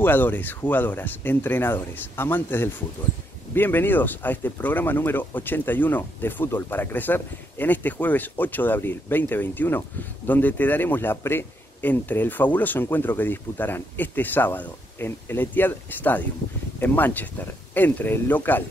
Jugadores, jugadoras, entrenadores, amantes del fútbol. Bienvenidos a este programa número 81 de Fútbol para Crecer en este jueves 8 de abril 2021, donde te daremos la pre entre el fabuloso encuentro que disputarán este sábado en el Etihad Stadium en Manchester entre el local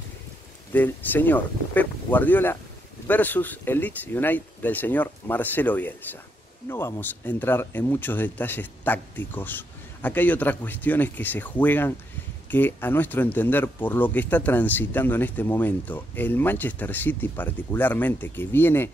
del señor Pep Guardiola versus el Leeds United del señor Marcelo Bielsa. No vamos a entrar en muchos detalles tácticos. Acá hay otras cuestiones que se juegan que a nuestro entender por lo que está transitando en este momento el Manchester City particularmente que viene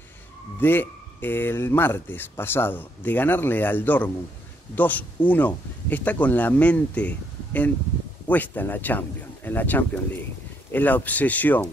de el martes pasado de ganarle al Dortmund 2-1 está con la mente en puesta en la Champions, en la Champions League. Es la obsesión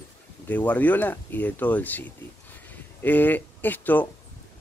de Guardiola y de todo el City. Eh, esto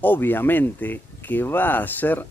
obviamente que va a hacer,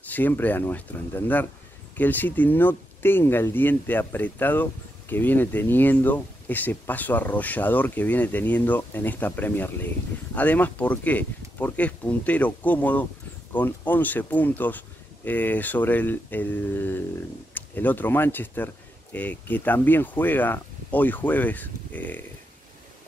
siempre a nuestro entender, que el City no tenga el diente apretado que viene teniendo, ese paso arrollador que viene teniendo en esta Premier League. Además, ¿por qué? Porque es puntero cómodo, con 11 puntos eh, sobre el, otro Manchester, eh, que también juega hoy jueves,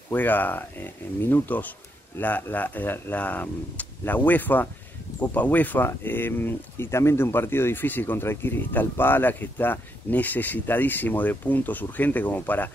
juega en minutos la, la, UEFA, Copa UEFA, em, y también de un partido difícil contra el Crystal Palace, que está necesitadísimo de puntos urgentes como para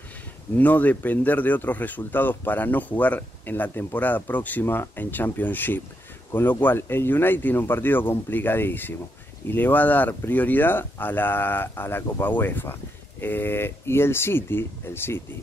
no depender de otros resultados para no jugar en la temporada próxima en Championship. Con lo cual, el United tiene un partido complicadísimo y le va a dar prioridad a la, a la Copa UEFA. Eh, y el City, el City,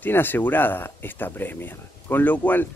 tiene asegurada esta Premier. Con lo cual,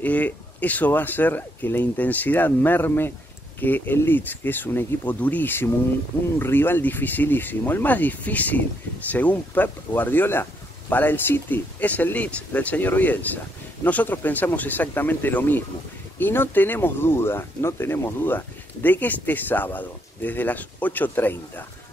eh, eso va a hacer que la intensidad merme, que el Leeds, que es un equipo durísimo, un, rival dificilísimo, el más difícil, según Pep Guardiola, para el City es el Leeds del señor Bielsa. Nosotros pensamos exactamente lo mismo y no tenemos duda, no tenemos duda de que este sábado, desde las 8.30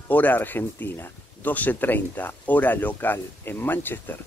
hora argentina, 12.30 hora local en Manchester,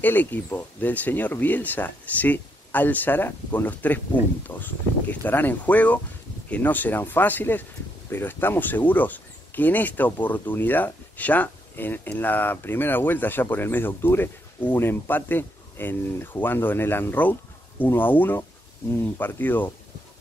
el equipo del señor Bielsa se alzará con los tres puntos que estarán en juego, que no serán fáciles, pero estamos seguros que en esta oportunidad, ya en, la primera vuelta, ya por el mes de octubre, hubo un empate en, jugando en el Road, uno a uno, un partido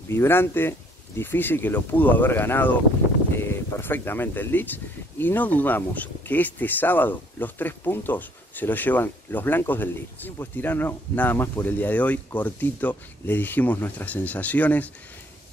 vibrante, difícil, que lo pudo haber ganado eh, perfectamente el Leeds, y no dudamos que este sábado los tres puntos se lo llevan los blancos del Leeds. Tiempo es tirano, nada más por el día de hoy, cortito, les dijimos nuestras sensaciones.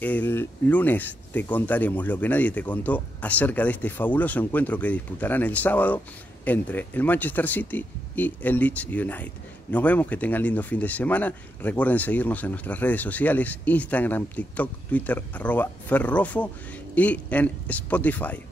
El lunes te contaremos lo que nadie te contó acerca de este fabuloso encuentro que disputarán el sábado entre el Manchester City y el Leeds United. Nos vemos, que tengan lindo fin de semana. Recuerden seguirnos en nuestras redes sociales, Instagram, TikTok, Twitter, arroba Ferrofo y en Spotify.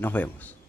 Nos vemos.